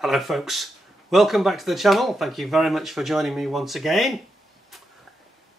Hello folks, welcome back to the channel. Thank you very much for joining me once again.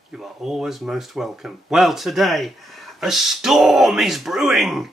You are always most welcome. Well today, a storm is brewing.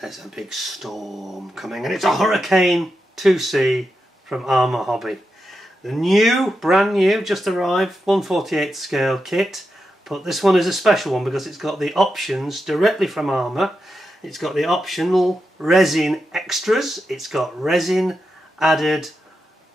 There's a big storm coming and it's a Hurricane 2C from Arma Hobby. The new, brand new, just arrived 148 scale kit. But this one is a special one because it's got the options directly from Arma. It's got the optional resin extras. It's got resin added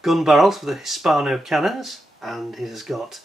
gun barrels for the Hispano cannons and it has got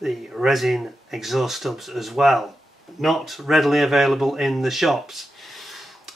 the resin exhaust stubs as well. Not readily available in the shops.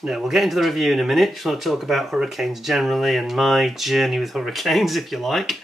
Now we'll get into the review in a minute. Just want to talk about hurricanes generally and my journey with hurricanes if you like.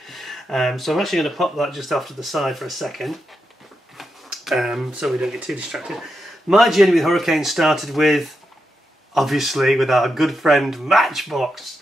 Um, so I'm actually going to pop that just off to the side for a second um, so we don't get too distracted. My journey with hurricanes started with obviously with our good friend Matchbox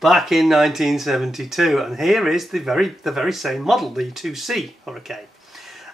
back in 1972 and here is the very the very same model the 2C Hurricane.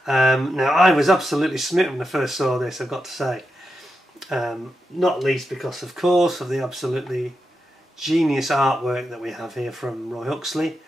Um, now I was absolutely smitten when I first saw this I've got to say. Um, not least because of course of the absolutely genius artwork that we have here from Roy Huxley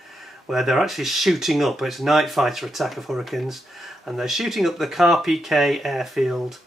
where they're actually shooting up it's night fighter attack of hurricanes and they're shooting up the Carpiquet airfield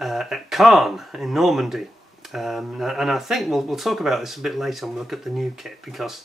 uh, at Caen in Normandy um, and I think we'll, we'll talk about this a bit later when we look at the new kit because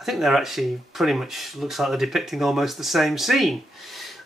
I think they're actually pretty much looks like they're depicting almost the same scene.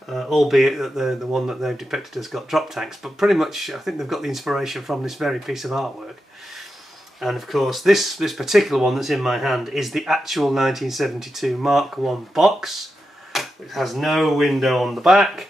Uh, albeit that the the one that they've depicted has got drop tanks, but pretty much I think they've got the inspiration from this very piece of artwork. And of course, this this particular one that's in my hand is the actual 1972 Mark One box. It has no window on the back,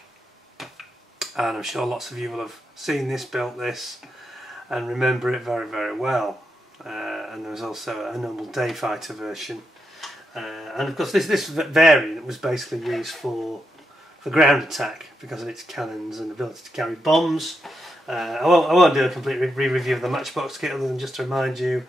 and I'm sure lots of you will have seen this, built this, and remember it very very well. Uh, and there was also a normal day fighter version. Uh, and of course this this variant was basically used for for ground attack because of its cannons and ability to carry bombs. Uh, I, won't, I won't do a complete re-review of the Matchbox kit other than just to remind you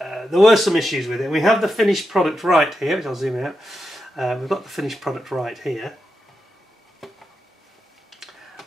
uh, there were some issues with it. We have the finished product right here which I'll zoom out. Uh, we've got the finished product right here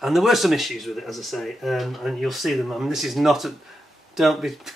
and there were some issues with it, as I say, um, and you'll see them. I mean, this is not a. Don't be.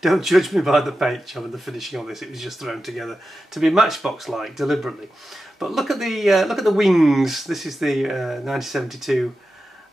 Don't judge me by the paint job and the finishing on this. It was just thrown together to be Matchbox-like deliberately. But look at the uh, look at the wings. This is the uh, 1972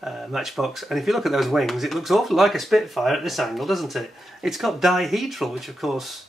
uh, Matchbox, and if you look at those wings, it looks awful like a Spitfire at this angle, doesn't it? It's got dihedral, which of course,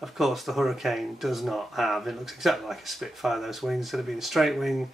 of course, the Hurricane does not have. It looks exactly like a Spitfire. Those wings, instead of being a straight wing,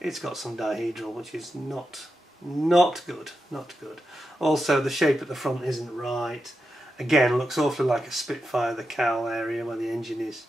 it's got some dihedral, which is not not good, not good. Also, the shape at the front isn't right. Again, looks awfully like a Spitfire, the cowl area where the engine is.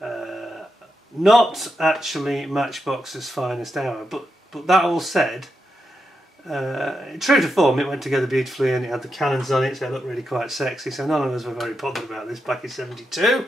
Uh, not actually Matchbox's finest hour, but but that all said, uh, true to form, it went together beautifully and it had the cannons on it, so it looked really quite sexy. So none of us were very bothered about this back in '72.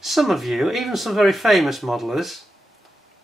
Some of you, even some very famous modelers,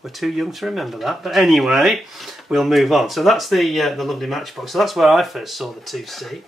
we're too young to remember that. But anyway, we'll move on. So that's the uh, the lovely Matchbox. So that's where I first saw the 2C.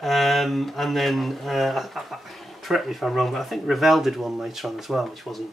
Um, and then, uh, correct me if I'm wrong, but I think Revell did one later on as well, which wasn't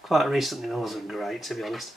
quite recently. That wasn't great, to be honest.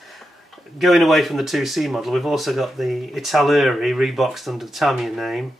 Going away from the 2C model, we've also got the Italeri reboxed under the Tamiya name.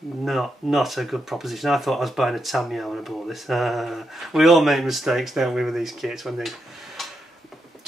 Not not a good proposition. I thought I was buying a Tamiya when I bought this. Uh, we all make mistakes, don't we, with these kits when they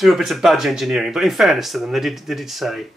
do a bit of badge engineering. But in fairness to them, they did they did say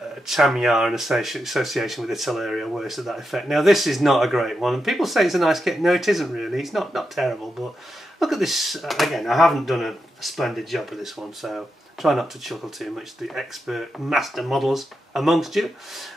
uh, Tamiya in association with Italeri words to that effect. Now this is not a great one, and people say it's a nice kit. No, it isn't really. It's not not terrible, but look at this uh, again. I haven't done a, a splendid job with this one, so try not to chuckle too much. The expert master models amongst you.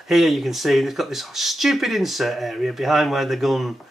Here you can see it's got this stupid insert area behind where the gun,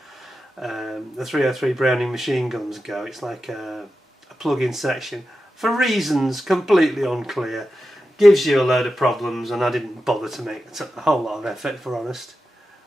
um, the 303 Browning machine guns go. It's like a, a plug-in section for reasons completely unclear. Gives you a load of problems, and I didn't bother to make a whole lot of effort, if we're honest,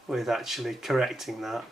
with actually correcting that.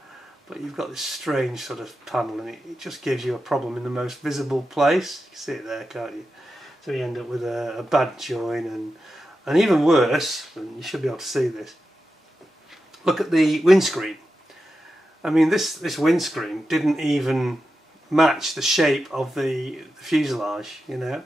But you've got this strange sort of panel, and it, just gives you a problem in the most visible place. You see it there, can't you? So you end up with a, a bad join, and and even worse, and you should be able to see this. Look at the windscreen. I mean, this this windscreen didn't even match the shape of the, the fuselage, you know.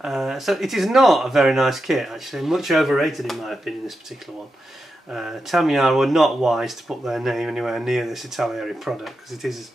Uh, so it is not a very nice kit actually, much overrated in my opinion this particular one. Uh, Tamiya were not wise to put their name anywhere near this Italeri product because it is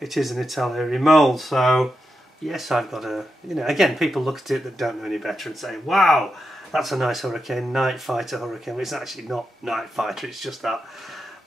it is an Italeri mould so yes, I've got a, you know, again, people look at it that don't know any better and say, wow, that's a nice hurricane, night fighter hurricane. It's actually not night fighter, it's just that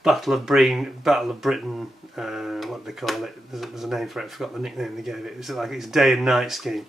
Battle of Britain, Battle of Britain, uh, what do they call it? There's a, there's a name for it, I forgot the nickname they gave it. It's like it's day and night scheme.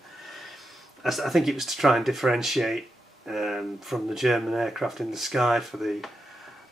I think it was to try and differentiate um, from the German aircraft in the sky for the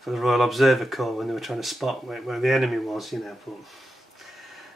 for the Royal Observer Corps when they were trying to spot where, where the enemy was, you know. But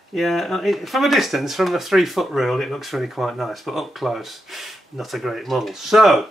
yeah, uh, it, from a distance, from the three foot rule, it looks really quite nice, but up close, not a great model. So,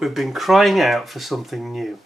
we've been crying out for something new.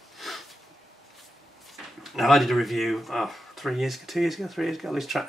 Now, I did a review oh, three years ago, two years ago, three years ago, at least try,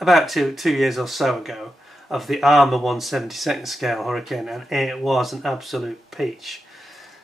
about two, two years or so ago, of the Arma 172nd scale Hurricane, and it was an absolute peach.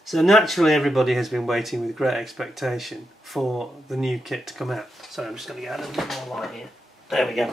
So naturally everybody has been waiting with great expectation for the new kit to come out. So I'm just going to get a little bit more light here. There we go.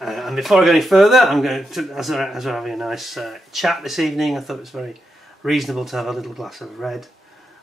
Uh, and before I go any further, I'm going to, as we're, as we're having a nice uh, chat this evening, I thought it was very reasonable to have a little glass of red.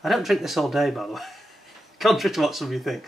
I don't drink this all day, by the way, contrary to what some of you think.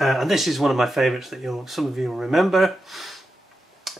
Uh, and this is one of my favourites that you'll, some of you will remember.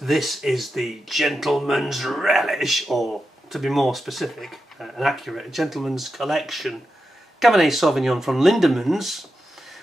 This is the Gentleman's Relish, or to be more specific uh, and accurate, a Gentleman's Collection Cabernet Sauvignon from Lindemans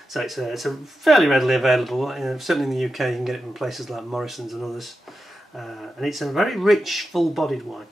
so it's a, it's a fairly readily available. Certainly in the UK, you can get it from places like Morrison's and others. Uh, and it's a very rich, full-bodied wine.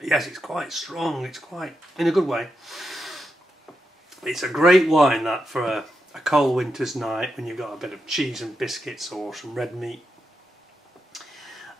Yes, it's quite strong. It's quite, in a good way. It's a great wine that for a, a cold winter's night when you've got a bit of cheese and biscuits or some red meat.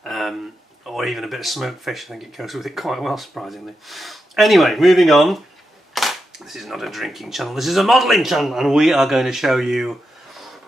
Um, or even a bit of smoked fish. I think it goes with it quite well, surprisingly. Anyway, moving on. This is not a drinking channel, this is a modelling channel, and we are going to show you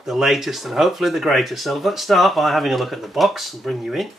the latest and hopefully the greatest. So let's start by having a look at the box and bring you in.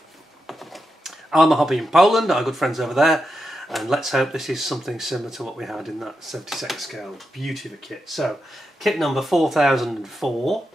Arma Hobby in Poland, our good friends over there, and let's hope this is something similar to what we had in that 76 scale. Beauty of a kit. So, kit number 4004.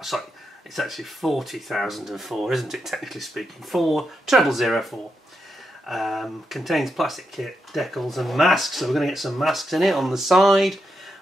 Sorry, it's actually 40,004, isn't it, technically speaking? 4 treble zero four. Um, contains plastic kit, decals and masks. So we're going to get some masks in it. On the side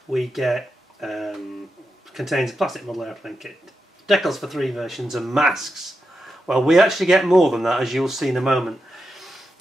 we get, um, contains a plastic model airplane kit, decals for three versions and masks. Well we actually get more than that as you'll see in a moment.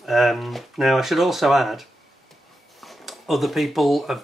Um, now I should also add, other people have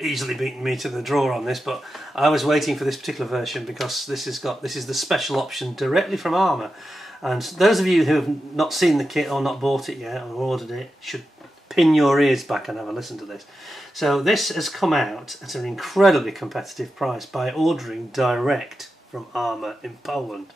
easily beaten me to the draw on this, but I was waiting for this particular version because this has got this is the special option directly from Arma. And those of you who have not seen the kit or not bought it yet or ordered it should pin your ears back and have a listen to this. So this has come out at an incredibly competitive price by ordering direct from Arma in Poland.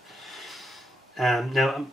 Um, now,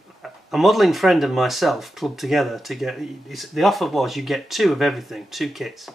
a modelling friend and myself clubbed together to get the offer was you get two of everything, two kits.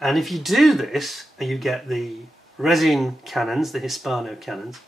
And if you do this, you get the resin cannons, the Hispano cannons,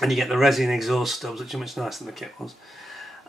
and you get the resin exhaust stubs, which are much nicer than the kit ones.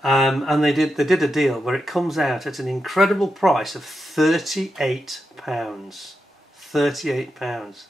Um, and they did they did a deal where it comes out at an incredible price of thirty eight pounds, thirty eight pounds,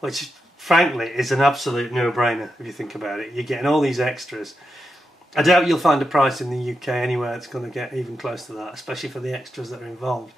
which frankly is an absolute no brainer if you think about it. You're getting all these extras. I doubt you'll find a price in the UK anywhere that's going to get even close to that, especially for the extras that are involved.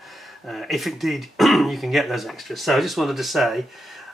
Uh, if indeed you can get those extras. So I just wanted to say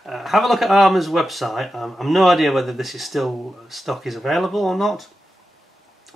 uh, have a look at Arma's website. Um, I'm no idea whether this is still uh, stock is available or not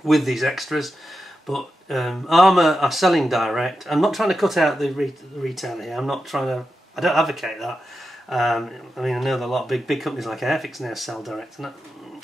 with these extras, but um, Arma are selling direct. I'm not trying to cut out the, re the here. I'm not trying to. I don't advocate that. Um, I mean, I know a lot of big big companies like Airfix now sell direct, and I'm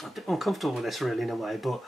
a bit uncomfortable with this really in a way. But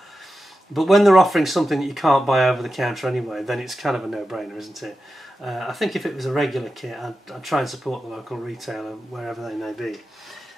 but when they're offering something that you can't buy over the counter anyway, then it's kind of a no-brainer, isn't it? Uh, I think if it was a regular kit, I'd, I'd, try and support the local retailer wherever they may be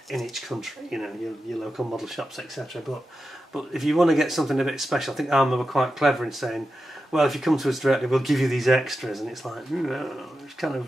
in each country. You know, your, your local model shops, etc. But but if you want to get something a bit special, I think Arma were quite clever in saying, well, if you come to us directly, we'll give you these extras, and it's like, no, it's kind of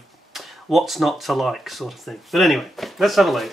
what's not to like sort of thing. But anyway, let's have a look.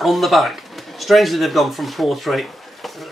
On the back, strangely they've gone from portrait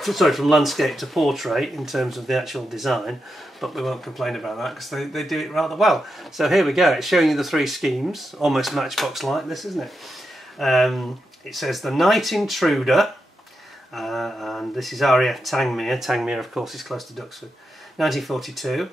sorry, from landscape to portrait in terms of the actual design, but we won't complain about that because they, they do it rather well. So here we go, it's showing you the three schemes, almost matchbox like this, isn't it? Um, it says the Night Intruder, uh, and this is RAF Tangmere. Tangmere, of course, is close to Duxford. 1942.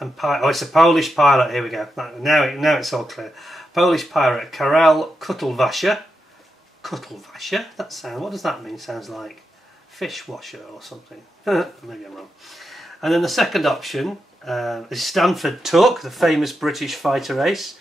And oh, it's a Polish pilot. Here we go. Now, now it's all clear. Polish pirate Karel Kutlwasser Kuttelwascher. That sound. What does that mean? Sounds like fish washer or something. Maybe I'm wrong. And then the second option uh, is Stanford Tuck, the famous British fighter ace.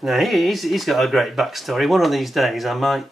Now he's he's got a great backstory. One of these days I might.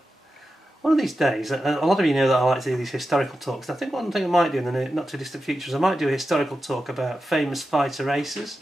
One of these days, a lot of you know that I like to do these historical talks. I think one thing I might do in the not too distant future is I might do a historical talk about famous fighter aces.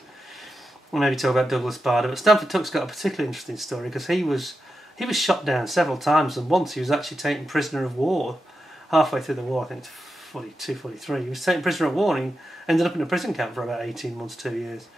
Or maybe talk about Douglas Bader. But Stanford Tuck's got a particularly interesting story because he was he was shot down several times and once he was actually taken prisoner of war halfway through the war, I think it's 42, 43. He was taken prisoner of war and he ended up in a prison camp for about 18 months, two years.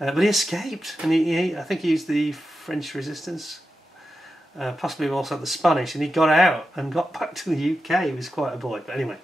Uh, but he escaped and he, he, I think he used the French resistance, uh, possibly also the Spanish, and he got out and got back to the UK. He was quite a boy. But anyway,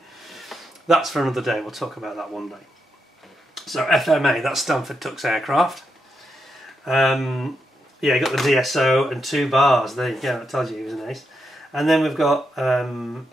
that's for another day. We'll talk about that one day. So FMA, that's Stanford Tuck's aircraft. Um, yeah, got the DSO and two bars. There you go. I told you he was an ace. And then we've got um,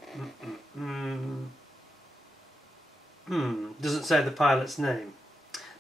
mm, hmm, doesn't say the pilot's name.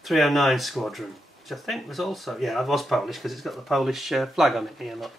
309 Squadron, which I think was also yeah, it was Polish because it's got the Polish uh, flag on it here. Look.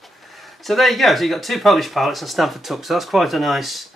So there you go. So you have got two Polish pilots and Stanford Tuck. So that's quite a nice.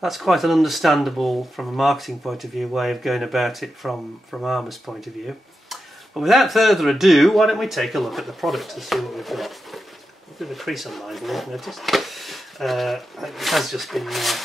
That's quite an understandable, from a marketing point of view, way of going about it from from Arma's point of view. But without further ado, why don't we take a look at the product and see what we've got. Bit of a crease on mine, I've noticed. Uh, it has just been uh,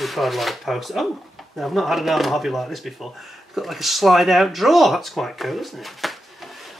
required a lot of post. Oh, now I've not had an Arma hobby like this before. It's got like a slide out drawer. That's quite cool, isn't it?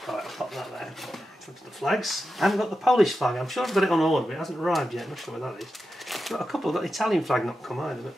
Right, I'll pop that there. The flags. I haven't got the Polish flag. I'm sure I've got it on order, but it hasn't arrived yet. I'm not sure where that is. I've got a couple. Got the Italian flag not come either, but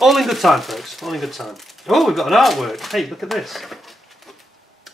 all in good time, folks. All in good time. Oh, we've got an artwork. Hey, look at this.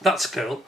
That's cool.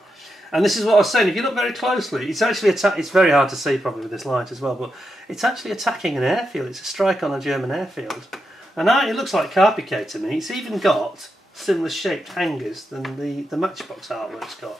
And this is what I was saying. If you look very closely, it's actually It's very hard to see probably with this light as well, but it's actually attacking an airfield. It's a strike on a German airfield, and it looks like Carpiquet to me. It's even got similar shaped hangers than the the Matchbox artwork's got.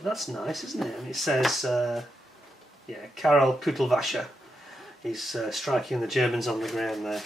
But that's nice, isn't it? And it says, uh, yeah, Karel Kuttelwascher. He's uh, striking the Germans on the ground there.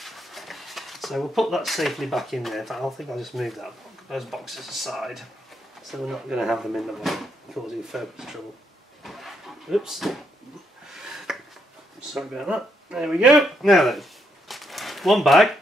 So we'll put that safely back in there. I think I'll just move that those boxes aside. So we're not going to have them in the way, causing focus trouble. Oops. Sorry about that. There we go. Now then, one bag.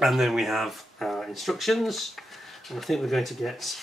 And then we have our instructions. And I think we're going to get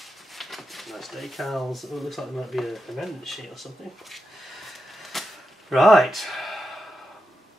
nice decals. Oh, looks like there might be a amendment sheet or something. Right.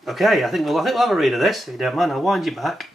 Okay, I think we'll I think we'll have a read of this, if you don't mind. I'll wind you back.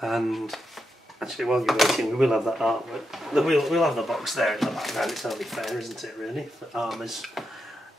And Actually, while you're waiting, we will have that artwork. We'll, we'll have the box there in the background. It's only fair, isn't it, really, for Arma's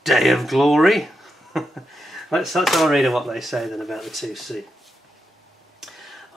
Day of Glory. let's, let's have a read of what they say then about the 2C.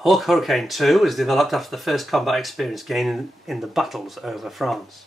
Hawker Hurricane 2 was developed after the first combat experience gained in the battles over France.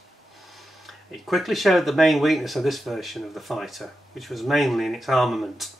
It quickly showed the main weakness of this version of the fighter, which was mainly in its armament.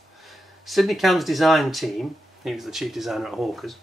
Sidney Camm's design team, he was the chief designer at Hawkers,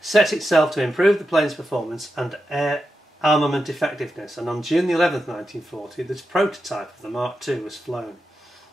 set itself to improve the plane's performance and air armament effectiveness and on June the 11th 1940 this prototype of the Mark II was flown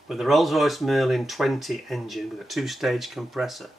with the Rolls-Royce Merlin 20 engine with a two-stage compressor.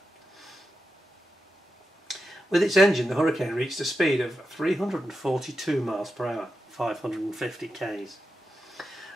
With its engine the Hurricane reached a speed of 342 miles per hour, 550 k's.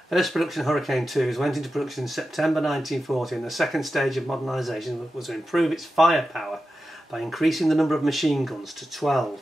First production Hurricane 2s went into production in September 1940 and the second stage of modernisation was to improve its firepower by increasing the number of machine guns to 12,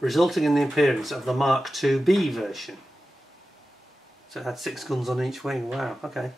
resulting in the appearance of the Mark IIB version. So it had six guns on each wing, wow, okay.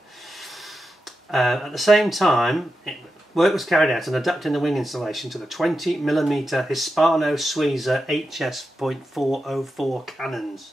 Uh, at the same time, it, work was carried out on adapting the wing installation to the 20mm Hispano Suiza HS.404 cannons.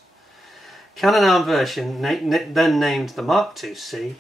Cannon arm version, then named the Mark IIC, C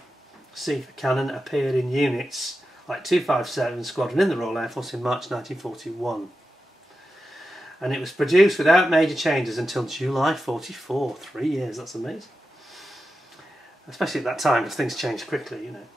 C for cannon, appeared in units like 257 Squadron in the Royal Air Force in March 1941. And it was produced without major changes until July 44, three years, that's amazing. Especially at that time because things changed quickly, you know.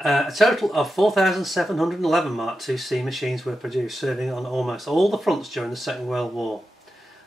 Uh, a total of 4,711 Mark II-C machines were produced, serving on almost all the fronts during the Second World War.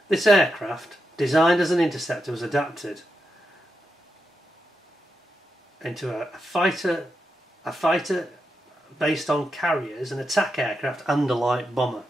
This aircraft, designed as an interceptor, was adapted into a fighter a fighter based on carriers, an attack aircraft and a light bomber.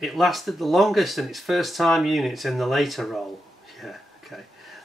It lasted the longest in its first time units in the later role. Yeah, okay.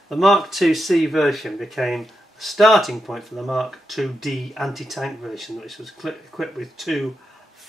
The Mark II C version became starting point for the Mark 2D anti-tank version, which was equipped with two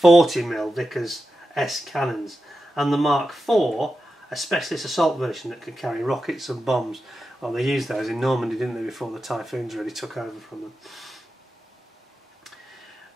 40mm Vickers S cannons, and the Mark IV, a specialist assault version that could carry rockets and bombs. Well, they used those in Normandy, didn't they, before the Typhoons really took over from them.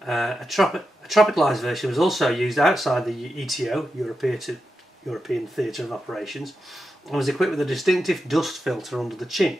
Uh, a, tropi a tropicalised version was also used outside the ETO, European Theatre of Operations, and was equipped with a distinctive dust filter under the chin.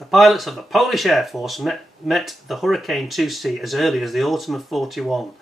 The pilots of the Polish Air Force met, met the Hurricane 2C as early as the autumn of 41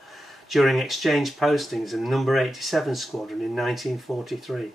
during exchange postings in the number 87 squadron in 1943.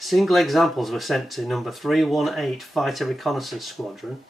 Single examples were sent to number 318 Fighter Reconnaissance Squadron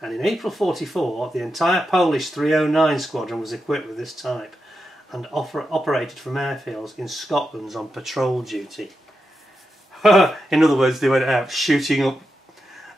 and in April 44 the entire Polish 309 squadron was equipped with this type and operated from airfields in Scotland on patrol duty. in other words, they went out shooting up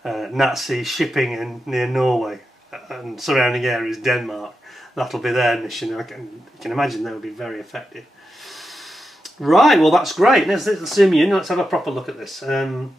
uh, Nazi shipping in near Norway and surrounding areas, Denmark. That'll be their mission. I can, can imagine they would be very effective. Right, well that's great. Let's, let's zoom in. Let's have a proper look at this. Um,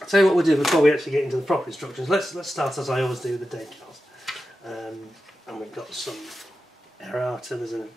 I'll tell you what we'll do before we actually get into the proper instructions. Let's let's start as I always do with the decals. Um, and we've got some errata. There's a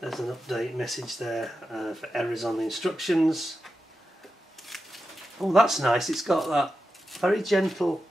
there's an update message there uh, for errors on the instructions. Oh, that's nice. It's got that very gentle,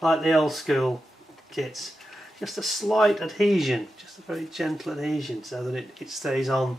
like the old school kits. Just a slight adhesion, just a very gentle adhesion so that it, it stays on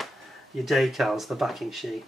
your decals, the backing sheet,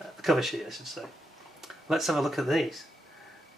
uh, the cover sheet I should say. Let's have a look at these.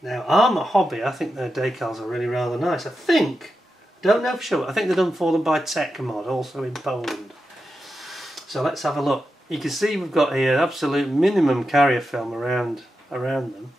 Now, Arma Hobby, I think their decals are really rather nice. I think, don't know for sure, I think they're done for them by Techmod, also in Poland. So let's have a look. You can see we've got here absolute minimum carrier film around around them.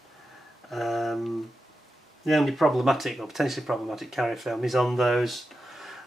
Um, the only problematic or potentially problematic carrier film is on those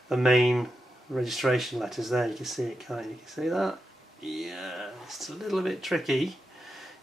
the main registration letters there. You can see it, can't you? You can see that? Yeah, it's a little bit tricky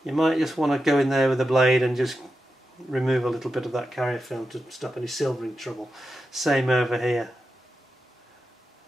you might just want to go in there with a blade and just remove a little bit of that carrier film to stop any silvering trouble. Same over here.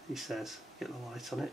He says, get the light on it.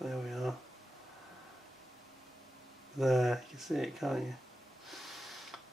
There we are. There, you can see it, can't you?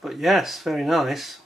But yes, very nice.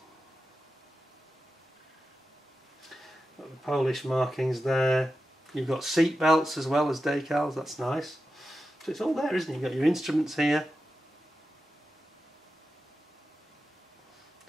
Got the Polish markings there. You've got seat belts as well as decals, that's nice. So it's all there, isn't it? You've got your instruments here.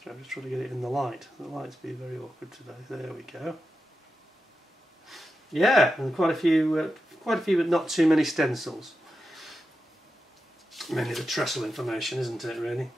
I'm just trying to get it in the light. The light's being very awkward today. There we go. Yeah, and quite a few, uh, quite a few, but not too many stencils. Mainly the trestle information, isn't it? Really.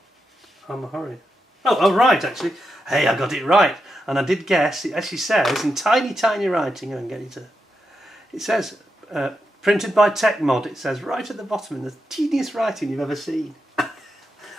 I'm a hurry. Oh, oh, right, actually. Hey, I got it right, and I did guess. It actually says in tiny, tiny writing. I can get it to. It says uh, printed by Techmod. It says right at the bottom in the teeniest writing you've ever seen. I,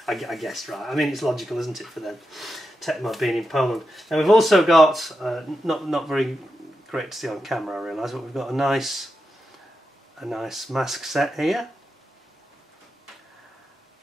I, guess, right. I mean, it's logical, isn't it, for them, Techmod being in Poland. Now we've also got, uh, not not very great to see on camera, I realise, but we've got a nice, a nice mask set here.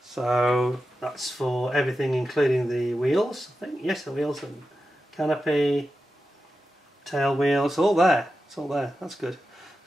So that's for everything, including the wheels. I think yes, the wheels and canopy, tail wheels, all there. It's all there. That's good.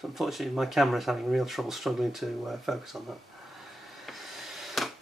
So unfortunately, my camera is having real trouble struggling to uh, focus on that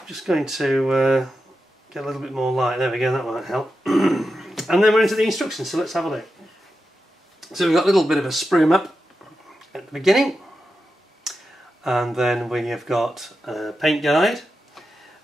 I'm just going to uh, get a little bit more light. There we go, that might help. and then we're into the instructions, so let's have a look. So we've got a little bit of a sprue map at the beginning. And then we have got a paint guide.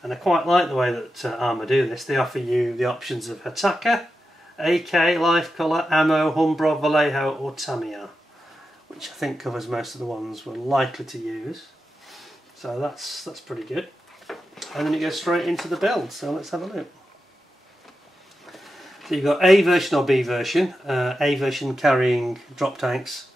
And I quite like the way that uh, Arma do this. They offer you the options of Hataka, AK, Life Colour, Ammo, Humbrol, Vallejo or Tamiya. Which I think covers most of the ones we're likely to use. So that's that's pretty good and then it goes straight into the build so let's have a look so you've got A version or B version uh, A version carrying drop tanks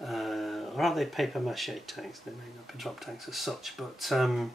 uh, or are they paper mache tanks they may not be drop tanks as such but um,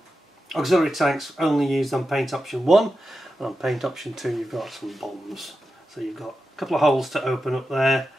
auxiliary tanks only used on paint option 1 and on paint option 2 you've got some bombs so you've got a couple of holes to open up there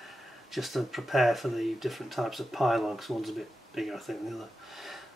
just to prepare for the different types of pylon because one's a bit bigger I think than the other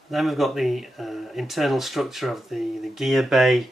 then we've got the uh, internal structure of the, the gear bay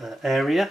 uh, area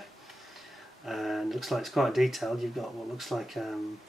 and looks like it's quite detailed. You've got what looks like um,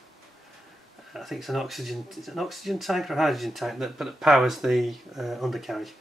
I think it's an oxygen is it an oxygen tank or a hydrogen tank that powers the uh, undercarriage.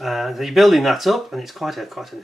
Uh, so you're building that up and it's quite a quite a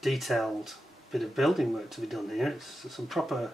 detailed bit of building work to be done here. It's some proper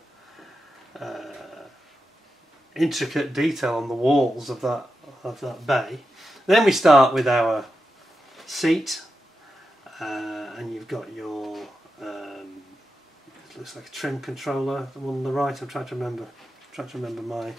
uh, intricate detail on the walls of that of that bay. Then we start with our seat, uh, and you've got your um, looks like a trim controller. The one on the right. I'm trying to remember. trying to remember my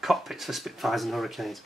cockpits for Spitfires and Hurricanes.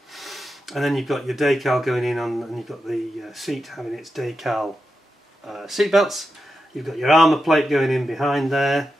And then you've got your decal going in on, and you've got the uh, seat having its decal uh, seat belts. You've got your armour plate going in behind there,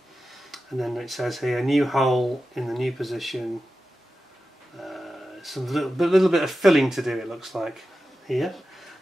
and then it says here new hole in the new position. Uh, some little, little bit of filling to do. It looks like here.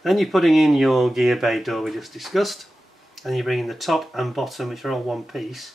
Then you're putting in your gear bay door we just discussed, and you're bringing the top and bottom, which are all one piece,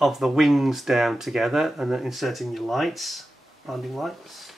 of the wings down together, and then inserting your lights, landing lights.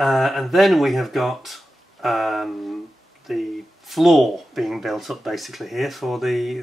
Uh, and then we have got um, the floor being built up basically here for the,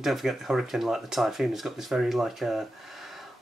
don't forget the Hurricane like the Typhoon has got this very like a uh,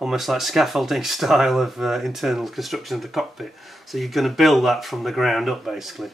almost like scaffolding style of uh, internal construction of the cockpit. So you're going to build that from the ground up basically.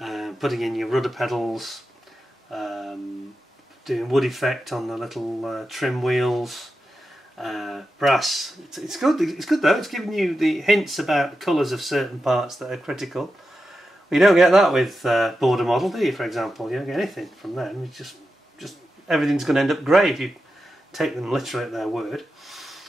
Uh, putting in your rudder pedals um, doing wood effect on the little uh, trim wheels uh, brass. It's, it's good. It's good though. It's giving you the hints about colours of certain parts that are critical. you don't get that with uh, border model, do you? For example, you don't get anything from them. It's just, just everything's going to end up grey if you take them literally at their word.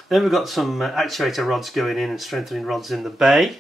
Then we've got some uh, actuator rods going in and strengthening rods in the bay.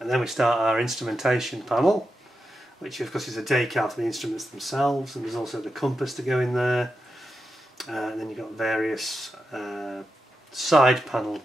And then we start our instrumentation panel, which of course is a decal for the instruments themselves. And there's also the compass to go in there. Uh, and then you've got various uh, side panel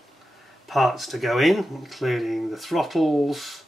parts to go in, including the throttles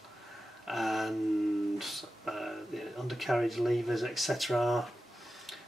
and uh, the undercarriage levers, etc.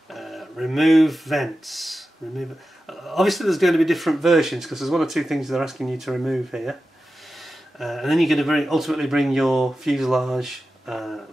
Uh, remove vents. Remove. Uh, obviously, there's going to be different versions because there's one or two things they're asking you to remove here. Uh, and then you're going to bring, ultimately bring your fuselage,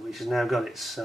which has now got its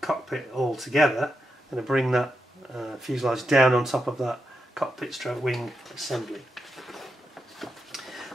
cockpit all together. Going to bring that uh, fuselage down on top of that cockpit stroke wing assembly.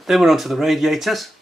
Then we're on to the radiators.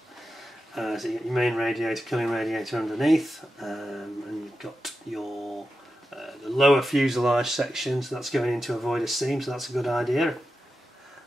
Uh, so you get your main radiator, cooling radiator underneath, um, and you've got your uh, the lower fuselage section, so that's going in to avoid a seam, so that's a good idea.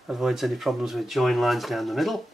Avoids any problems with join lines down the middle.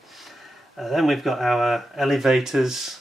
Uh, then we've got our elevators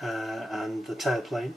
uh, and the tailplane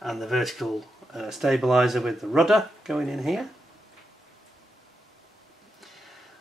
and the vertical uh, stabilizer with the rudder going in here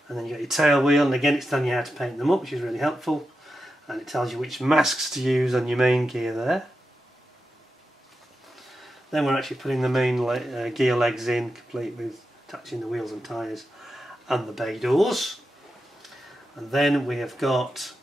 and then you got your tail wheel and again it's telling you how to paint them up which is really helpful. And it tells you which masks to use on your main gear there. Then we're actually putting the main le uh, gear legs in complete with attaching the wheels and tyres and the bay doors. And then we have got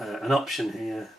uh, an option here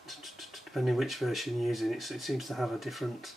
depending which version you're using. It seems to have a different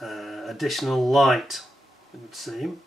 uh, additional light it would seem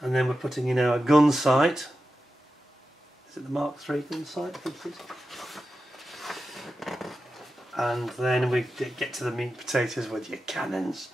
and then we're putting in our gun sight. Is it the Mark III gun sight and then we get to the meat potatoes with your cannons.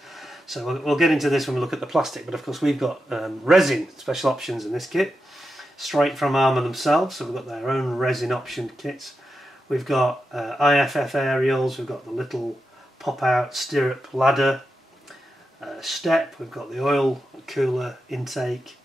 So we'll, we'll, get into this when we look at the plastic but of course we've got um, resin special options in this kit. Straight from Arma themselves so we've got their own resin option kits. We've got uh, IFF aerials we've got the little pop out stirrup ladder uh, step, we've got the oil cooler intake,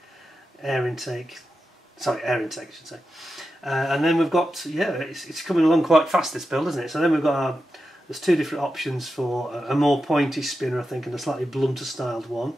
air intake, sorry, air intake I should say. Uh, and then we've got, yeah, it's, it's coming along quite fast this build, isn't it? So then we've got our, there's two different options for a, a more pointy spinner I think and a slightly blunter styled one.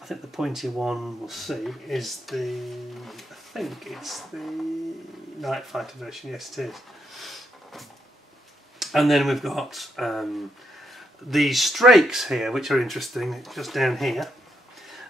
I think the pointy one we'll see is the, I think it's the Night Fighter version, yes it is. And then we've got um, the strakes here, which are interesting, just down here.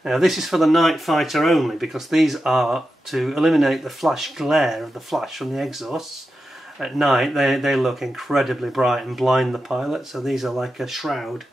Now this is for the night fighter only because these are to eliminate the flash glare of the flash from the exhausts. At night they, they look incredibly bright and blind the pilot so these are like a shroud.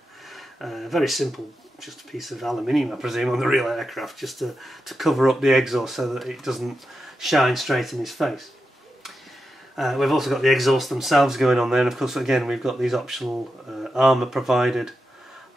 Uh, very simple, just a piece of aluminium I presume on the real aircraft just to, to cover up the exhaust so that it doesn't shine straight in his face. Uh, we've also got the exhaust themselves going on there and of course again we've got these optional uh, Arma provided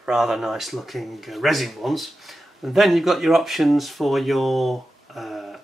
rather nice looking uh, resin ones. And then you've got your options for your uh,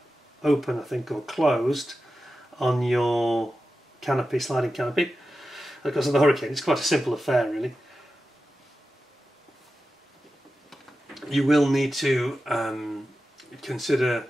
open I think or closed on your canopy, sliding canopy. Because of the Hurricane it's quite a simple affair really. You will need to um, consider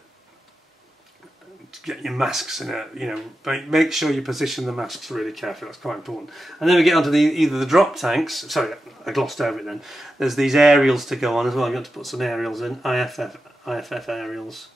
get your masks in a you know make, sure you position the masks really carefully that's quite important. And then we get onto the either the drop tanks sorry I glossed over it then. There's these aerials to go on as well. You've got to put some aerials in IFF IFF aerials.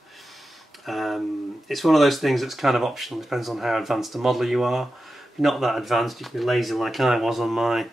Um, it's one of those things that's kind of optional depends on how advanced a modeler you are. If you're not that advanced you can be lazy like I was on my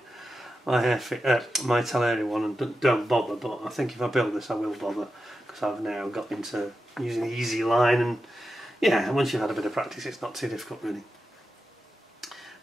my, uh, my Italeri one and don't bother but I think if I build this I will bother because I've now got into using the EZ Line and yeah, and once you've had a bit of practice, it's not too difficult really.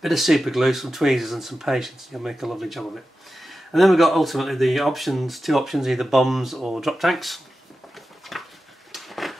Bit of super glue, some tweezers and some patience, you'll make a lovely job of it. And then we've got ultimately the options, two options, either bombs or drop tanks.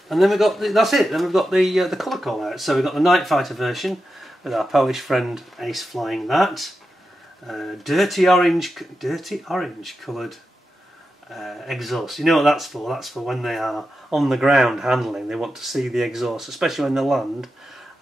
And then we've got, the, that's it, then we've got the uh, the colour call out. So we've got the Night Fighter version with our Polish friend Ace flying that. Uh, dirty orange, dirty orange coloured uh, exhaust. You know what that's for? That's for when they are on the ground handling. They want to see the exhaust, especially when they land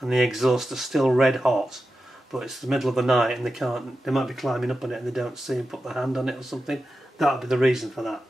and the exhaust is still red hot. But it's the middle of the night and they can't. They might be climbing up on it and they don't see and put their hand on it or something. That would be the reason for that.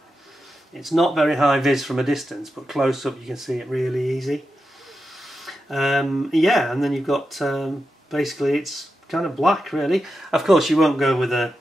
It's not very high vis from a distance, but close up you can see it really easy. Um, yeah, and then you've got um, basically it's kind of black really. Of course, you won't go with a.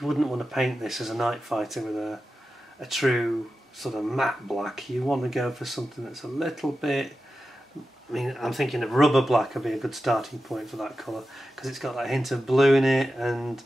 You wouldn't want to paint this as a night fighter with a a true sort of matte black. You want to go for something that's a little bit. I mean, I'm thinking of rubber black would be a good starting point for that colour because it's got that hint of blue in it. And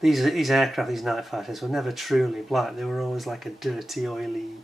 these these aircraft, these night fighters, were never truly black. They were always like a dirty, oily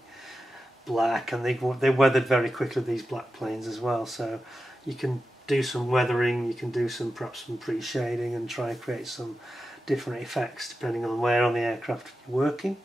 black, and they they weathered very quickly these black planes as well. So you can do some weathering, you can do some perhaps some pre-shading and try and create some different effects depending on where on the aircraft you're working.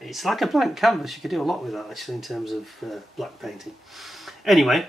It's like a blank canvas, you could do a lot with that actually in terms of uh, black painting. Anyway,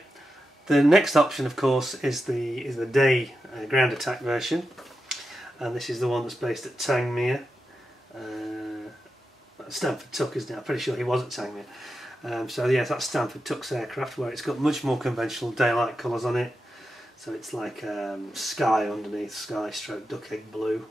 the next option of course is the is the day uh, ground attack version and this is the one that's based at Tangmere. Uh, Stanford Tuck is now, pretty sure he was at Tangmere. Um, so yes, that's Stanford Tuck's aircraft where it's got much more conventional daylight colours on it. So it's like um, sky underneath, sky stroke duck egg blue.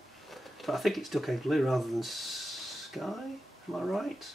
But I think it's duck egg blue rather than sky. Am I right?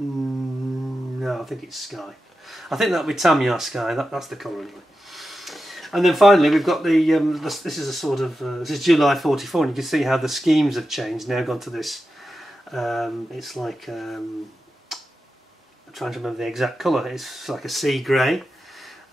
Mm, no, I think it's sky. I think that'll be Tamiya sky. That, that's the colour anyway. And then finally, we've got the. Um, this, this, is a sort of. Uh, this is July '44, and you can see how the schemes have changed. Now gone to this. Um, it's like. Um, I'm trying to remember the exact colour. It's like a sea grey.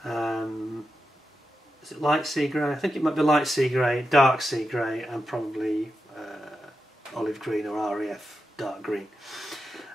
Um, is it light sea grey? I think it might be light sea grey, dark sea grey, and probably uh, olive green or RAF dark green.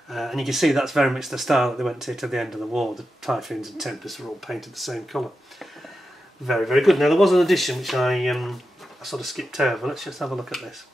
Uh, and you can see that's very much the style that they went to to the end of the war. The Typhoons and Tempests are all painted the same colour. Very, very good. Now there was an addition which I, um, I sort of skipped over. Let's just have a look at this.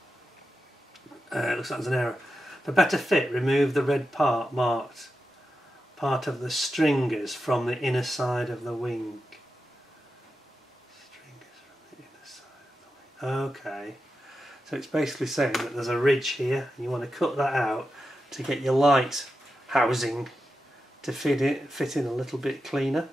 Uh, it looks like there's an error. For better fit, remove the red part marked part of the stringers from the inner side of the wing. Stringers from the inner side of the wing. Okay. So it's basically saying that there's a ridge here and you want to cut that out to get your light housing to fit it fit in a little bit cleaner.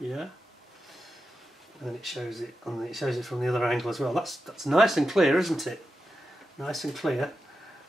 Yeah. And then it shows it and it shows it from the other angle as well. That's that's nice and clear, isn't it? Nice and clear.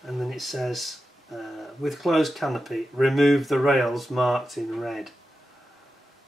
And then it says uh, with closed canopy, remove the rails marked in red.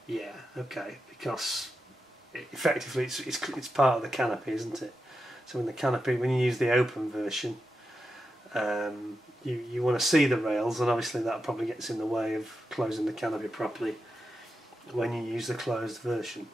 Yeah, okay, because effectively it's, it's, it's part of the canopy, isn't it? So in the canopy, when you use the open version, um, you, you want to see the rails and obviously that probably gets in the way of closing the canopy properly when you use the closed version.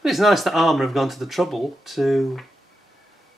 But it's nice that Arma have gone to the trouble to,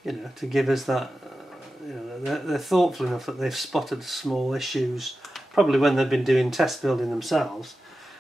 you know, to give us that. Uh, you know, they're, they're thoughtful enough that they've spotted small issues, probably when they've been doing test building themselves.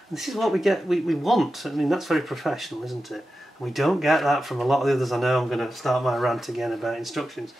And this is what we get. We, we want. I mean, that's very professional, isn't it? We don't get that from a lot of the others. I know I'm going to start my rant again about instructions.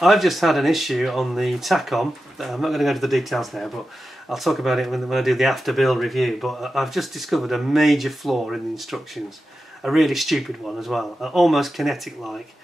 I've just had an issue on the TACOM. Uh, I'm not going to go into the details now, but I'll talk about it when, when I do the after bill review. But uh, I've just discovered a major flaw in the instructions. A really stupid one as well. Uh, almost kinetic like.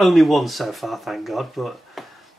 Only one so far, thank God, but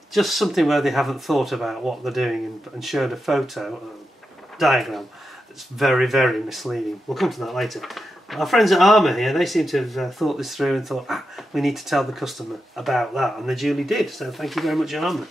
just something where they haven't thought about what they're doing and, and showed a photo, a diagram that's very, very misleading. We'll come to that later. Our friends at Arma here, they seem to have uh, thought this through and thought, ah, we need to tell the customer about that, and they duly did. So thank you very much, Arma.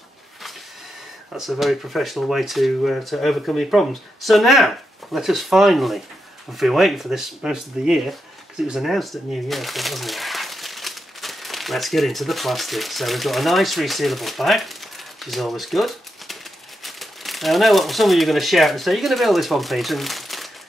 That's a very professional way to uh, to overcome these problems. So now, let us finally, I've been waiting for this most of the year, because it was announced at New Year, wasn't it? Let's get into the plastic. So we've got a nice resealable bag, which is always good. Now I know what some of you are going to shout and say, you're going to build this one, Peter. And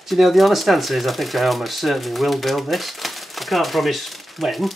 do you know, the honest answer is I think I almost certainly will build this. I can't promise when,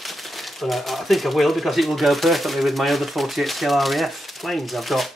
but I, I think I will because it will go perfectly with my other 48 scale RAF planes I've got.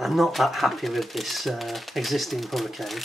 I'm not that happy with this uh, existing Hurricane.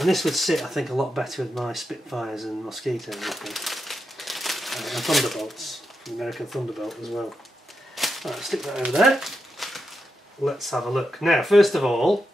And this would sit, I think, a lot better with my Spitfires and Mosquitoes, I think. Uh, and Thunderbolts, the American Thunderbolt as well. Right, stick that over there. Let's have a look. Now, first of all,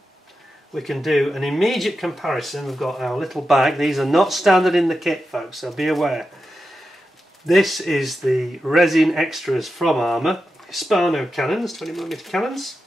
we can do an immediate comparison. We've got our little bag. These are not standard in the kit, folks, so be aware. This is the resin extras from Arma. Hispano cannons, 20mm cannons,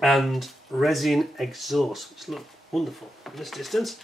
and resin exhaust, which look wonderful from this distance,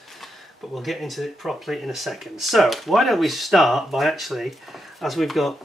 but we'll get into it properly in a second. So, why don't we start by actually, as we've got,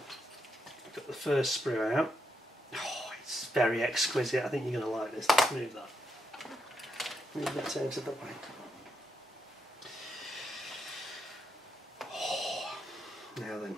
got the first sprue out, oh, it's very exquisite, I think you're going to like this, let's move that. Move that out of the. Oh, now then.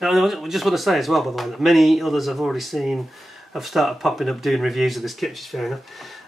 Now, I just want to say as well, by the way, that many others I've already seen have started popping up doing reviews of this kit, which is fair enough.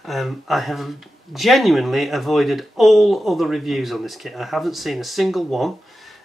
Um, I have genuinely avoided all other reviews on this kit. I haven't seen a single one,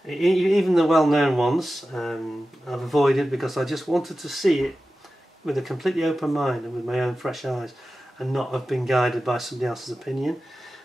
even the well-known ones um, I've avoided because I just wanted to see it with a completely open mind and with my own fresh eyes and not have been guided by somebody else's opinion.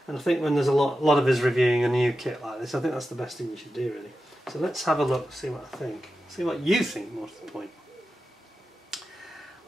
And I think when there's a lot, a lot of us reviewing a new kit like this, I think that's the best thing you should do really. So let's have a look, see what I think. See what you think, more to the point.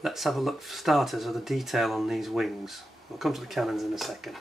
Let's have a look for starters at the detail on these wings. We'll come to the cannons in a second.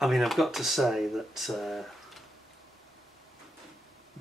I mean, I've got to say that uh,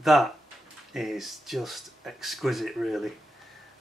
that is just exquisite, really.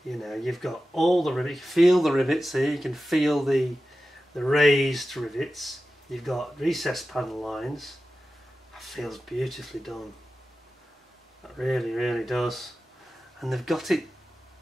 You know, you've got all the rivets, feel the rivets here, you can feel the, the raised rivets. You've got recessed panel lines. That feels beautifully done. That really, really does. And they've got it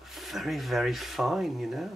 very, very fine, you know.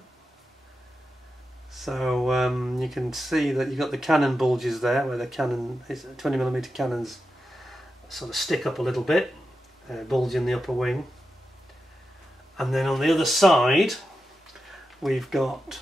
So um, you can see that you've got the cannon bulges there, where the cannon, 20 millimeter cannons sort of stick up a little bit, uh, bulge in the upper wing. And then on the other side, we've got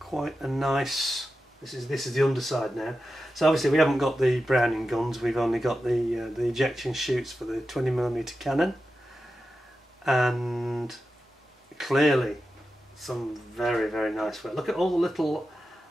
quite a nice, this is this is the underside now. So obviously we haven't got the Browning guns, we've only got the, uh, the ejection chutes for the 20mm cannon. And clearly some very very nice work. Look at all the little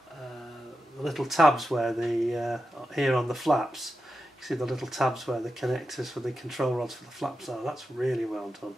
uh, little tabs where the uh, here on the flaps. You see the little tabs where the connectors for the control rods for the flaps are. That's really well done.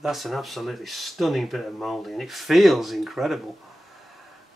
That's an absolutely stunning bit of moulding, and it feels incredible.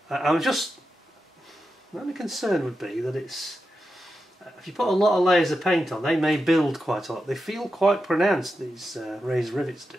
I'm just the only concern would be that it's if you put a lot of layers of paint on, they may build quite a lot. They feel quite pronounced. These uh, raised rivets do.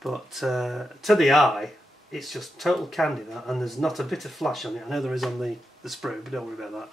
But uh, to the eye, it's just total candy that, and there's not a bit of flash on it. I know there is on the, the sprue, but don't worry about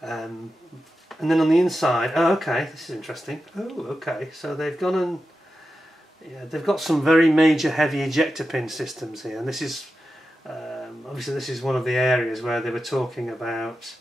that. Um, and then on the inside, oh okay, this is interesting. Oh okay, so they've gone and yeah, they've got some very major heavy ejector pin systems here, and this is um, obviously this is one of the areas where they were talking about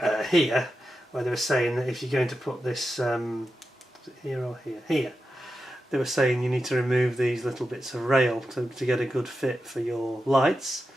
uh, here, where they were saying that if you're going to put this um, here or here, here, they were saying you need to remove these little bits of rail to, to get a good fit for your lights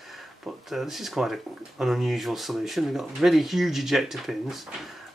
but uh, this is quite a, an unusual solution. They've got really huge ejector pins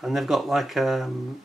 and they've got like um,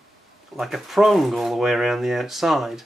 like a prong all the way around the outside.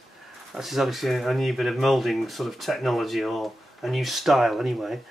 This is obviously a, new bit of moulding sort of technology or a new style anyway.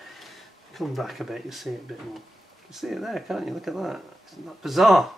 Come back a bit, you see it a bit more. You can see it there, can't you? Look at that. Isn't that bizarre?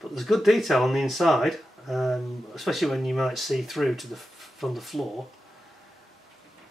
But there's good detail on the inside um, especially when you might see through to the from the floor.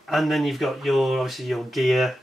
And then you've got your obviously your gear.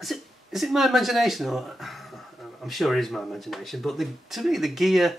Is it is it my imagination or I'm sure it is my imagination, but the, to me the gear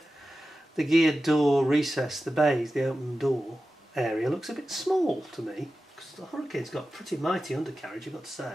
the gear door recess, the bays, the open door area looks a bit small to me because the Hurricane's got a pretty mighty undercarriage, you've got to say.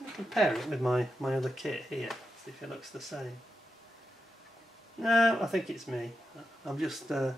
I'm going to compare it with my, my other kit here, see if it looks the same. No, I think it's me. I'm just, uh,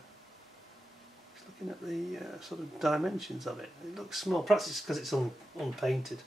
just looking at the uh, sort of dimensions of it. It looks small. Perhaps it's because it's un unpainted.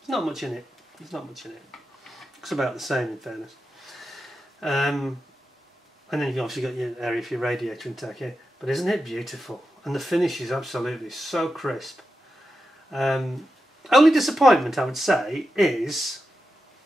There's not much in it. There's not much in it. Looks about the same in fairness. Um, and then you've obviously got your area for your radiator intake here. But isn't it beautiful? And the finish is absolutely so crisp. Um, only disappointment I would say is,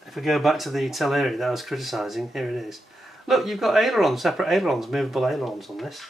if we go back to the tail area that I was criticising, here it is. Look, you've got ailerons, separate ailerons, movable ailerons on this.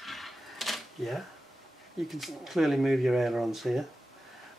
Yeah, you can clearly move your ailerons here.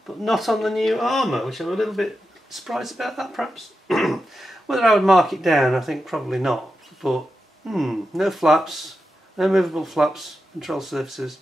But not on the new Arma, which I'm a little bit surprised about that perhaps. Whether I would mark it down, I think probably not. But, hmm, no flaps, no movable flaps, control surfaces,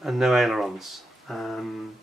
and no ailerons. Um,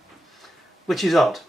which is odd.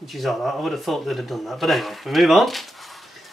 Which is odd. I would have thought they'd have done that. But anyway, we move on.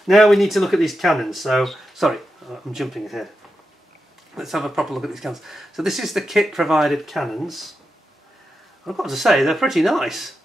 Now we need to look at these cannons. So, sorry, I'm jumping here. Let's have a proper look at these cannons. So this is the kit provided cannons. I've got to say, they're pretty nice.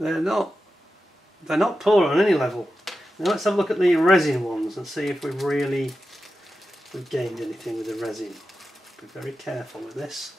They're not, they're not poor on any level. Now let's have a look at the resin ones and see if we've really we've gained anything with the resin. Be very careful with this.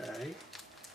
Okay,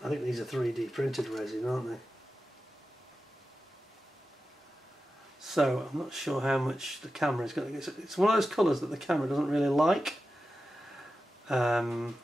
I think these are 3D printed resin, aren't they? So I'm not sure how much the camera is going to get. It's one of those colours that the camera doesn't really like. Um,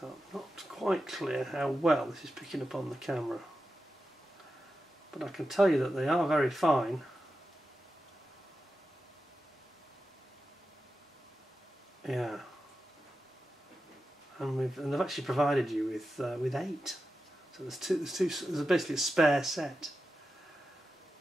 so not quite clear how well this is picking up on the camera. But I can tell you that they are very fine. Yeah. And we've and they've actually provided you with uh, with eight. So there's two there's two there's basically a spare set.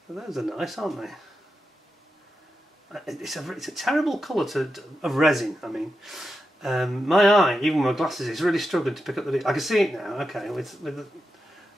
So those are nice, aren't they? Uh, it's a it's a terrible colour to of resin. I mean, um, my eye, even with my glasses, is really struggling to pick up the. I can see it now. Okay, with with the,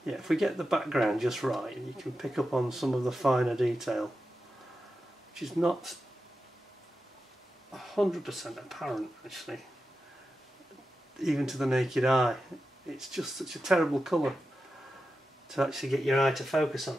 yeah, if we get the background just right, you can pick up on some of the finer detail, which is not hundred percent apparent actually, even to the naked eye. It's just such a terrible colour to actually get your eye to focus on.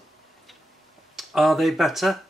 Are they better?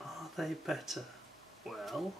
Are they better? Well,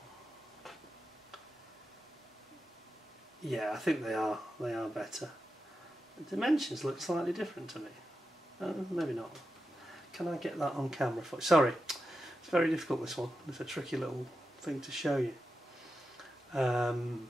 Yeah, I think they are. They are better. Dimensions look slightly different to me. Uh, maybe not. Can I get that on camera? For Sorry, it's very difficult this one. It's a tricky little thing to show you. Um,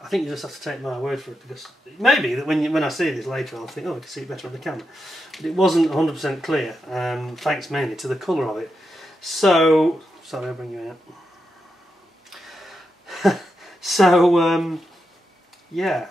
I think you just have to take my word for it because maybe that when you, when I see this later I'll think oh I can see it better on the camera but it wasn't 100% clear um, thanks mainly to the colour of it so sorry I'll bring you out so um, yeah,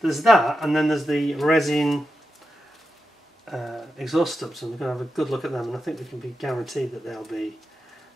there's that, and then there's the resin uh, exhaust stubs, and we're going to have a good look at them, and I think we can be guaranteed that they'll be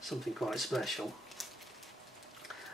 something quite special.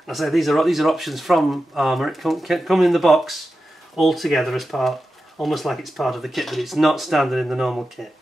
I say these are these are options from Arma. It come, come in the box all together as part, almost like it's part of the kit, but it's not standard in the normal kit.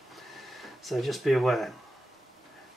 So just be aware.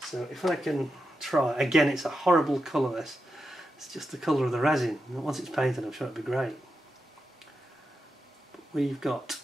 So if I can try, again, it's a horrible colour. This, it's just the colour of the resin. Once it's painted, I'm sure it'll be great we've got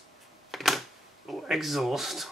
exhaust.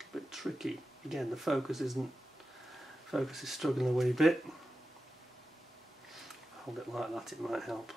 A bit tricky. Again the focus isn't focus is struggling a wee bit. Hold it like that it might help.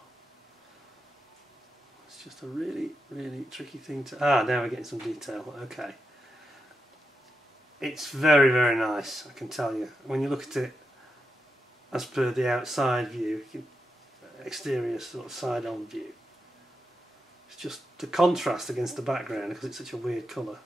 It's just a really really tricky thing to ah now we're getting some detail. Okay. It's very very nice I can tell you. When you look at it as per the outside view, exterior sort of side-on view. It's just the contrast against the background because it's such a weird colour.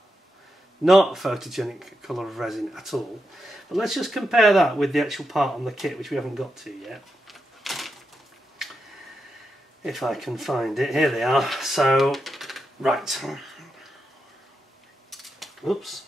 Not a photogenic colour of resin at all. But let's just compare that with the actual part on the kit, which we haven't got to yet. If I can find it. Here they are. So, right. Oops.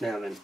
Now then.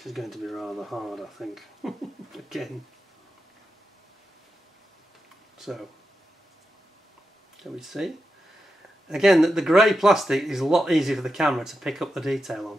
This is going to be rather hard, I think. Again. So, can we see? Again, the, the grey plastic is a lot easier for the camera to pick up the detail on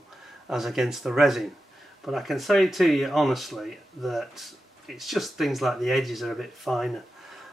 as against the resin. But I can say to you honestly that it's just things like the edges are a bit finer.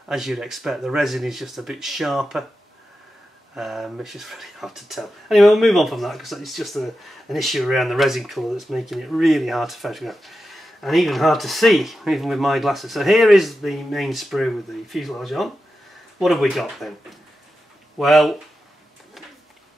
As you'd expect, the resin is just a bit sharper. Um, it's just really hard to tell. Anyway, we'll move on from that because it's just a, an issue around the resin colour that's making it really hard to photograph and even hard to see, even with my glasses. So here is the main sprue with the fuselage on. What have we got then? Well,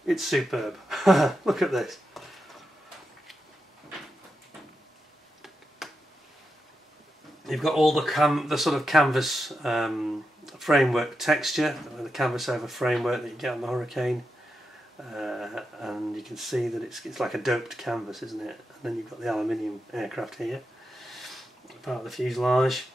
it's superb. Look at this. You've got all the cam the sort of canvas um, framework texture, the canvas over framework that you get on the Hurricane. Uh, and you can see that it's, it's like a doped canvas, isn't it? And then you've got the aluminium aircraft here, part of the fuselage.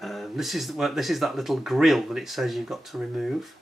Um, this is well, this is that little grill that it says you've got to remove.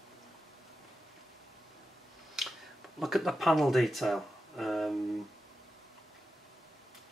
Look at the panel detail. Um,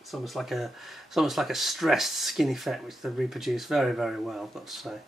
it's almost like a it's almost like a stressed skin effect which they reproduce very very well. Let's say.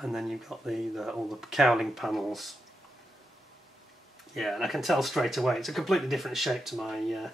And then you've got the, the all the cowling panels. Yeah, and I can tell straight away it's a completely different shape to my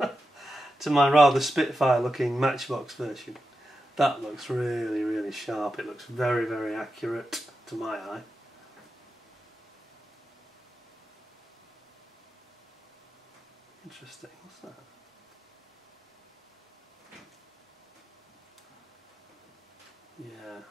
uh, to my rather Spitfire looking Matchbox version. That looks really really sharp. It looks very very accurate to my eye. Interesting, what's that? Yeah.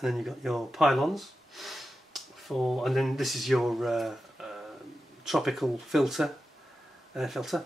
And then you've got your pylons for, and then this is your uh, uh, tropical filter, air filter.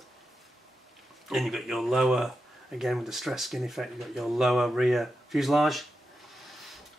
Then you've got your lower, again with the stress skin effect, you've got your lower rear fuselage.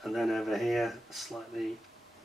And then over here, slightly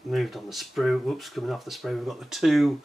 moved on the sprue, whoops, coming off the sprue, we've got the two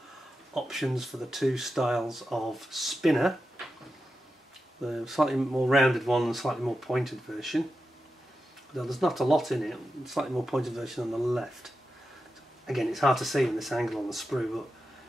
options for the two styles of spinner. The slightly more rounded one and slightly more pointed version. Though there's not a lot in it, slightly more pointed version on the left. Again, it's hard to see in this angle on the sprue,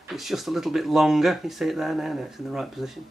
but it's just a little bit longer. You see it there now? Now it's in the right position.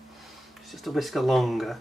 It's just a whisker longer.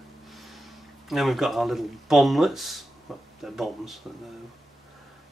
And then we've got our little bomblets. Well, they're bombs. They're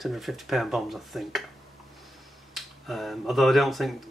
250 pound bombs, I think. Um, although I don't think, I'm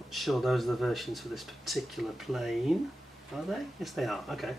not sure those are the versions for this particular plane. Are they? Yes, they are. Okay.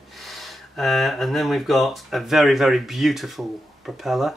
Uh, and then we've got a very, very beautiful propeller,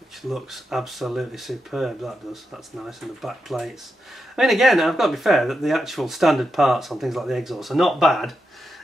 which looks absolutely superb. That does. That's nice. And the back plates. I mean, again, I've got to be fair that the actual standard parts on things like the exhaust are not bad.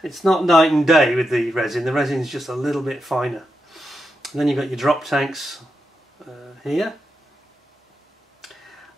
It's not night and day with the resin. The resin is just a little bit finer. And then you've got your drop tanks uh, here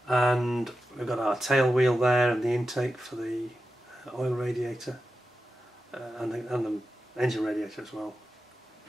and we've got our tail wheel there and the intake for the uh, oil radiator uh, and, the, and the engine radiator as well,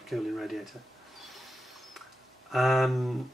cooling radiator. Um,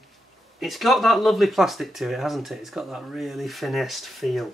it's got that lovely plastic to it, hasn't it? It's got that really finessed feel.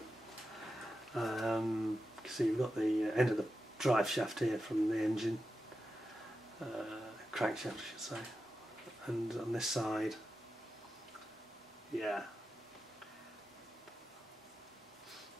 Um, so you've got the uh, end of the drive shaft here from the engine, uh, crankshaft I should say, and on this side, yeah,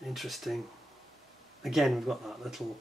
interesting. Again, we've got that little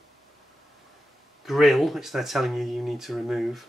grill, which they're telling you you need to remove.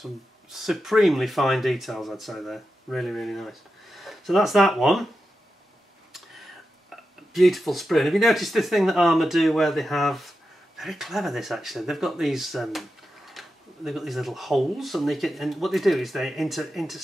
Some supremely fine details, I'd say there. Really, really nice. So that's that one. Beautiful sprue. Have you noticed the thing that Arma do where they have, very clever this actually, they've got these um, they've got these little holes and they can, and what they do is they inter, inter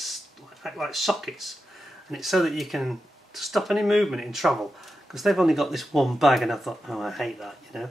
act like sockets and it's so that you can stop any movement in travel because they've only got this one bag and I thought oh I hate that you know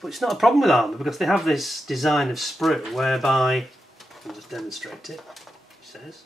but it's not a problem with Arma because they have this design of sprue whereby I'll just demonstrate it he says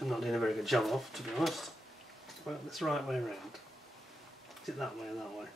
I'm not doing a very good job of to be honest well that's the right way around is it that way or that way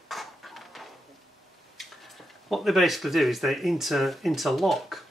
what they basically do is they inter interlock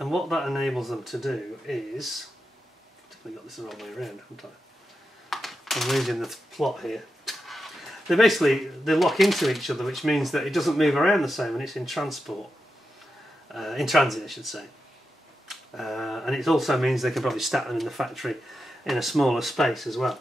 and what that enables them to do is, I've got this the wrong way around, haven't I? I'm losing the plot here. They basically, they lock into each other, which means that it doesn't move around the same when it's in transport. Uh, in transit, I should say. Uh, and it also means they can probably stack them in the factory in a smaller space as well.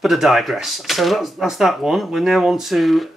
But I digress. So that's, that's that one. We're now on to,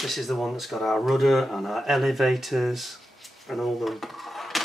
this is the one that's got our rudder and our elevators and all the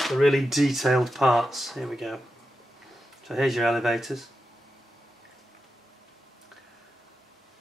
the really detailed parts. Here we go. So here's your elevators.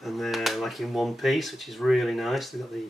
and they're like in one piece which is really nice they've got the,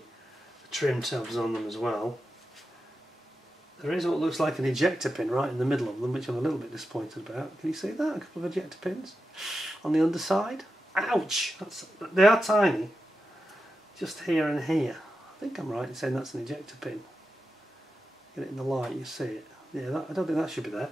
the trim tabs on them as well there is what looks like an ejector pin right in the middle of them which I'm a little bit disappointed about. Can you see that? A couple of ejector pins on the underside? Ouch! That's, they are tiny. Just here and here. I think I'm right in saying that's an ejector pin. Get it in the light you see it. Yeah that, I don't think that should be there.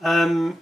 Um,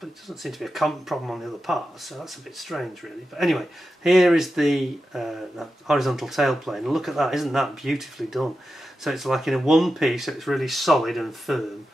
but it doesn't seem to be a problem on the other parts, so that's a bit strange really. But anyway, here is the, uh, horizontal tailplane. look at that, isn't that beautifully done? So it's like in a one piece, so it's really solid and firm.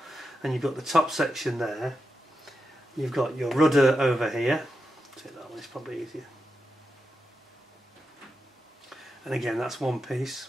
And you've got the top section there. You've got your rudder over here. Take that one, it's probably easier. And again, that's one piece.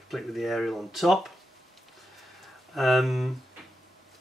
Complete with the aerial on top. Um,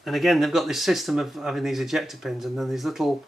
and again, they've got this system of having these ejector pins and then these little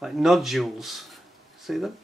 like nodules. See them?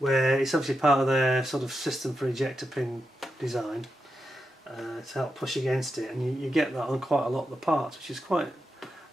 Where it's obviously part of their sort of system for ejector pin design uh, to help push against it. And you, you get that on quite a lot of the parts, which is quite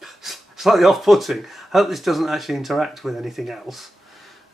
slightly off-putting. I hope this doesn't actually interact with anything else.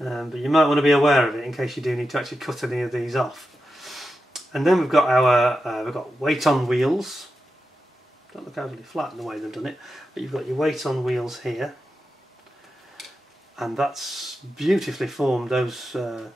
Um, but you might want to be aware of it in case you do need to actually cut any of these off. And then we've got our uh, we've got weight on wheels, don't look overly flat in the way they've done it, but you've got your weight on wheels here, and that's beautifully formed. Those uh,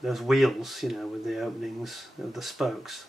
those wheels, you know, with the openings of the spokes,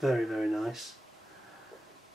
very very nice.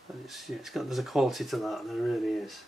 And it's yeah, it's got there's a quality to that. There really is.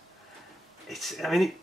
It's I mean. It,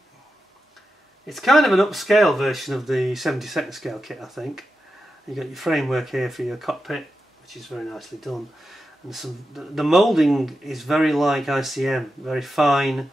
it's kind of an upscale version of the 72nd scale kit, I think. You've got your framework here for your cockpit, which is very nicely done and some the, the moulding is very like ICM, very fine,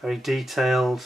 very detailed.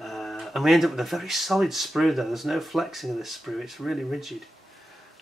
Uh, and we end up with a very solid sprue there. There's no flexing of this sprue. It's really rigid.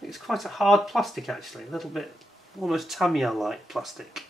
It's quite a hard plastic actually, a little bit almost Tamiya-like plastic.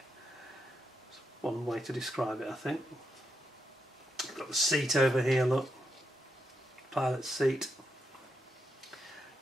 One way to describe it, I think. Got the seat over here, look. Pilot seat.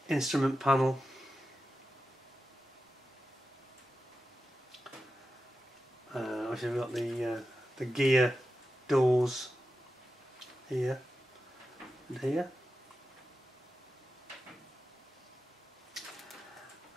Instrument panel. Uh, obviously we've got the uh, the gear doors here and here.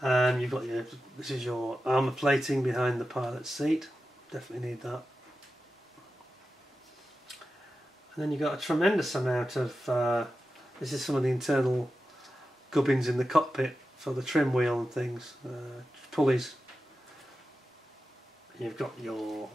And you've got your, this is your armour plating behind the pilot's seat, definitely need that. And then you've got a tremendous amount of, uh, this is some of the internal gubbins in the cockpit for the trim wheel and things, uh, pulleys you've got your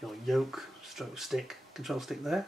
your yoke stroke stick control stick there.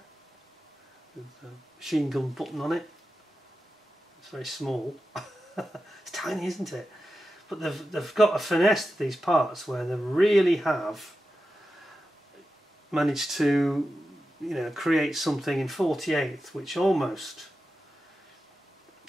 With machine gun button on it. It's very small. It's tiny isn't it? But they've, they've got a finesse to these parts where they really have managed to you know create something in 48th which almost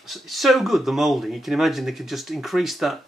so good the moulding. You can imagine they could just increase that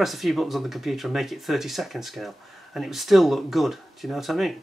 press a few buttons on the computer and make it 30 second scale and it would still look good. Do you know what I mean?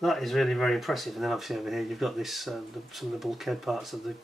That is really very impressive. And then obviously over here you've got this uh, the, some of the bulkhead parts of the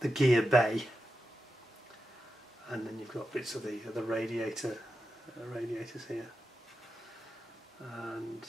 the gear bay, and then you've got bits of the the radiator uh, radiators here, and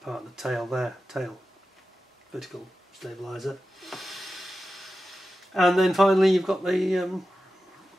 part of the tail there, tail vertical stabilizer. And then finally you've got the, um,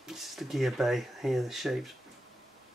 this is the gear bay here, the shaped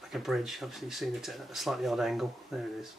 like a bridge, obviously you've seen it at a slightly odd angle, there it is.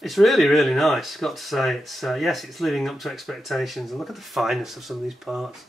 It's really, really nice, got to say. It's uh, Yes, it's living up to expectations, and look at the fineness of some of these parts.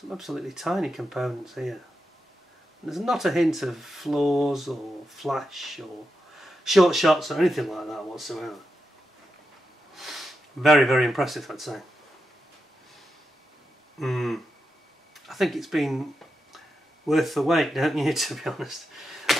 Some absolutely tiny components here. There's not a hint of flaws or flash or short shots or anything like that whatsoever. Very, very impressive, I'd say. Mm. I think it's been worth the wait, don't you, to be honest?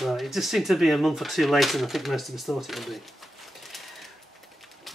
Right, it just seemed to be a month or two later than I think most of us thought it would be.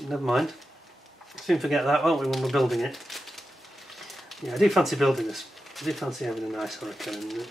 Never mind. Soon forget that, won't we, when we're building it? Yeah, I do fancy building this. I do fancy having a nice Hurricane.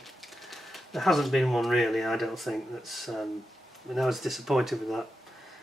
There hasn't been one really, I don't think, that's... Um, I mean, I was disappointed with that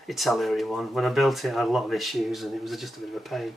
Italeri one. When I built it, I had a lot of issues and it was just a bit of a pain.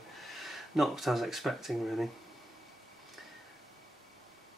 Not what I was expecting, really.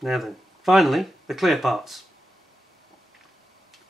Now then, finally, the clear parts.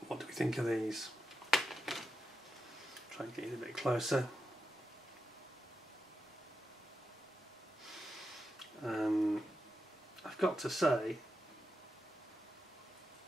What do we think of these? Try and get you a bit closer. Um, I've got to say,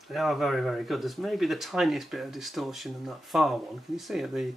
they are very, very good. There's maybe the tiniest bit of distortion in that far one. Can you see it? The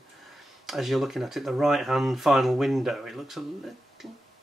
as you're looking at it, the right hand final window, it looks a little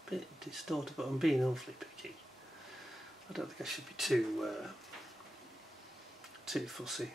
bit distorted, but I'm being awfully picky. I don't think I should be too uh, too fussy.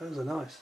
Yeah, those are nice.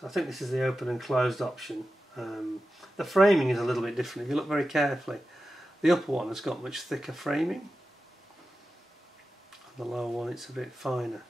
So I think this is the open and closed option. Um, the framing is a little bit different if you look very carefully. The upper one has got much thicker framing. The lower one it's a bit finer.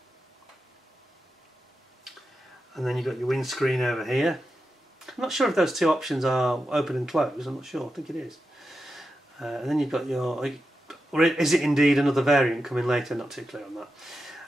And then you've got your windscreen over here. I'm not sure if those two options are open and closed, I'm not sure, I think it is. Uh, and then you've got your, or is it indeed another variant coming later, not too clear on that.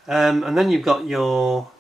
Um, and then you've got your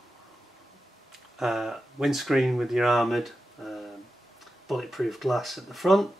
uh, windscreen with your armoured um, bulletproof glass at the front.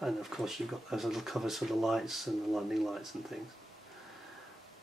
And of course you've got those little covers for the lights and the landing lights and things.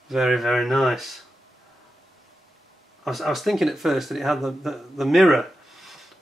Very very nice. I was, I was thinking at first that it had the, the, the mirror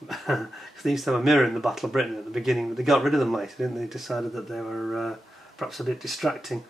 because they used to have a mirror in the Battle of Britain at the beginning but they got rid of them later didn't they decided that they were uh, perhaps a bit distracting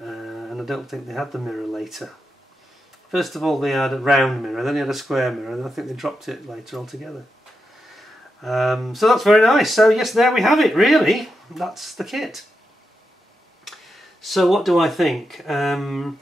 uh, and I don't think they had the mirror later First of all they had a round mirror, then they had a square mirror, and I think they dropped it later altogether. Um, so that's very nice. So yes, there we have it, really. That's the kit. So what do I think? Um,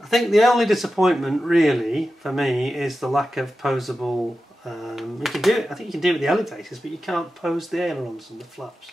I think the only disappointment, really, for me, is the lack of posable... Um, you can do it, I think you can do it with the elevators, but you can't pose the ailerons and the flaps,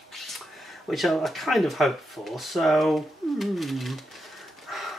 which I, I kind of hoped for. So, hmm,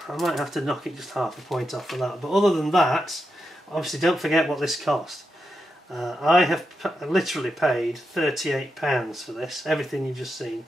I might have to knock it just half a point off for that. But other than that, obviously don't forget what this cost. Uh, I have literally paid £38 for this, everything you've just seen.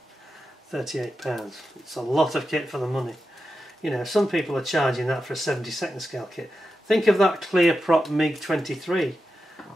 £38. It's a lot of kit for the money. You know, some people are charging that for a 72nd scale kit. Think of that clear prop MiG-23.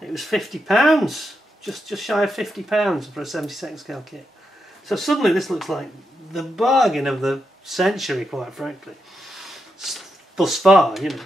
It was £50, just, just shy of £50 for a 72nd scale kit. So suddenly this looks like the bargain of the century, quite frankly thus far, you know.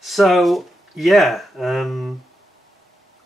So, yeah, um,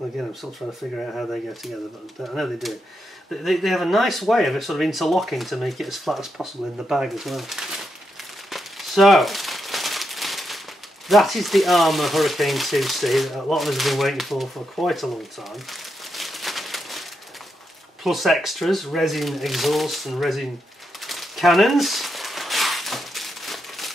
again, I'm still trying to figure out how they go together, but I know they do. They, they have a nice way of it sort of interlocking to make it as flat as possible in the bag as well. So, that is the Arma Hurricane 2C that a lot of us have been waiting for for quite a long time. Plus extras, resin exhausts and resin cannons.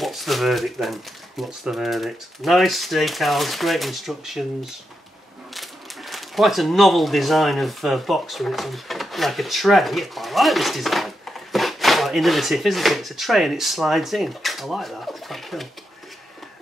What's the verdict then? What's the verdict? Nice decals, great instructions. Quite a novel design of uh, box with it, like a tray. I like this design. Quite innovative, isn't it? It's a tray and it slides in. I like that. It's quite cool.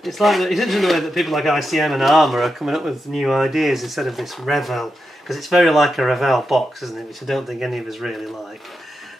It's like it's interesting the way that people like ICM and Arma are coming up with new ideas instead of this Revell, because it's very like a Revell box, isn't it? Which I don't think any of us really like.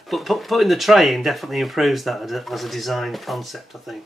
But put, putting the tray in definitely improves that as a, as a design concept, I think.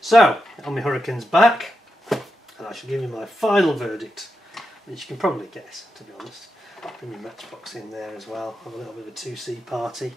So, on my Hurricane's back, and I shall give you my final verdict, which you can probably guess, to be honest. Bring my matchbox in there as well, have a little bit of a 2C party.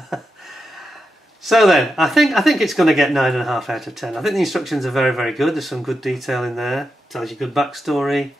so then, I think I think it's going to get 9.5 out of 10. I think the instructions are very, very good. There's some good detail in there. Tells you good backstory,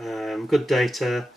um, good data,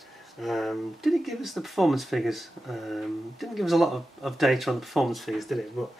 um, did it give us the performance figures? Um, didn't give us a lot of, of data on the performance figures, did it? But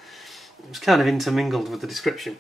it was kind of intermingled with the description.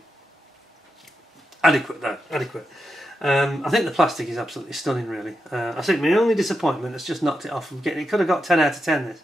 Adequate though, adequate. Um, I think the plastic is absolutely stunning, really. Uh, I think my only disappointment has just knocked it off from getting. It could have got 10 out of 10. This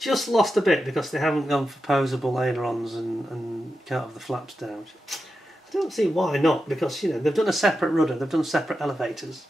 just lost a bit because they haven't gone for posable ailerons and and can't have the flaps down. I don't see why not because you know they've done a separate rudder, they've done separate elevators.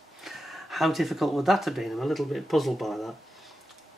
How difficult would that have been? I'm a little bit puzzled by that.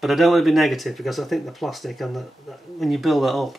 But I don't want to be negative because I think the plastic and the, the, when you build it up,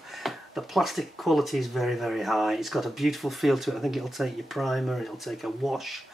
the plastic quality is very, very high. It's got a beautiful feel to it. I think it'll take your primer, it'll take a wash.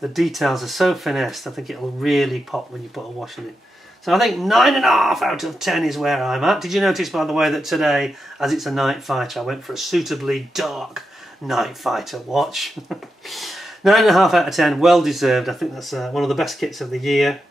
The details are so finessed, I think it'll really pop when you put a wash in it. So I think nine and a half out of ten is where I'm at. Did you notice, by the way, that today, as it's a night fighter, I went for a suitably dark night fighter watch. Nine and a half out of ten, well deserved. I think that's uh, one of the best kits of the year.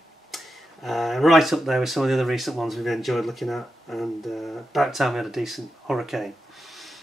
Uh, right up there with some of the other recent ones we've enjoyed looking at, and uh, about time we had a decent hurricane.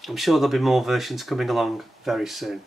I'm sure there'll be more versions coming along very soon.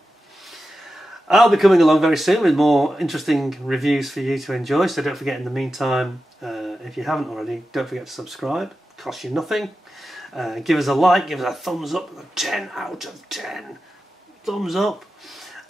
I'll be coming along very soon with more interesting reviews for you to enjoy, so don't forget in the meantime, uh, if you haven't already, don't forget to subscribe, costs you nothing. Uh, give us a like, give us a thumbs up, a 10 out of 10. Thumbs up.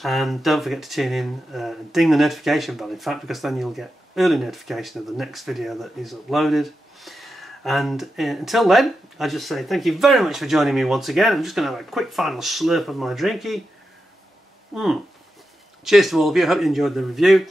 And don't forget to tune in uh, and ding the notification bell, in fact, because then you'll get early notification of the next video that is uploaded. And uh, until then, I just say thank you very much for joining me once again. I'm just going to have a quick final slurp of my drinky. Mm. Cheers to all of you. I hope you enjoyed the review.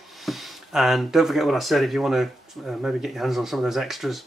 And don't forget what I said if you want to uh, maybe get your hands on some of those extras,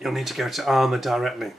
you'll need to go to Arma directly.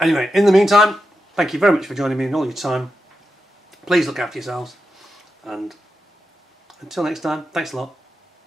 Anyway, in the meantime, thank you very much for joining me and all your time. Please look after yourselves. And until next time, thanks a lot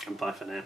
and bye for now.